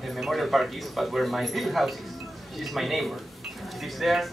the memorial park is, but where my little house is. She's my neighbor. She lives there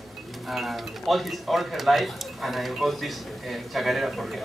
uh, all his all her life, and I got this uh, chacarera for her,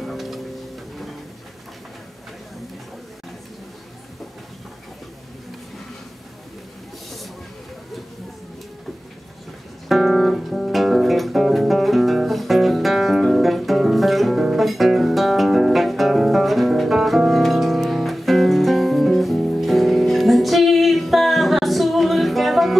La.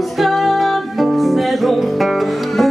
buscar caminhos é serão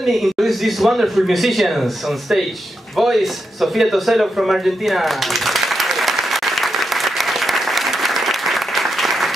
let me introduce these wonderful musicians on stage. Voice, Sofia Tosello from Argentina.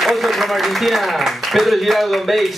Also from Argentina, Pedro Giraudo on bass.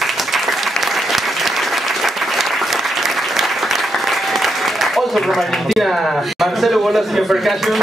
Also from Argentina, Marcelo Woloski on percussion.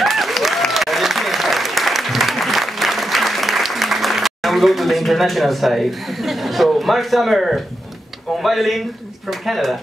Now we go to the international side. So Marc Zsamer on violin from Canada.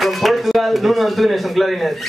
From Portugal, Nuno Antunes on clarinet.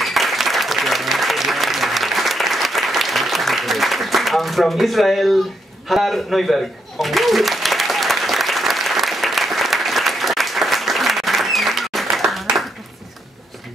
And from Israel, Har Noiberg on.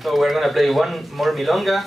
So we're gonna play one more milonga.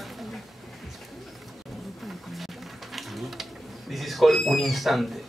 This is called Un Instante.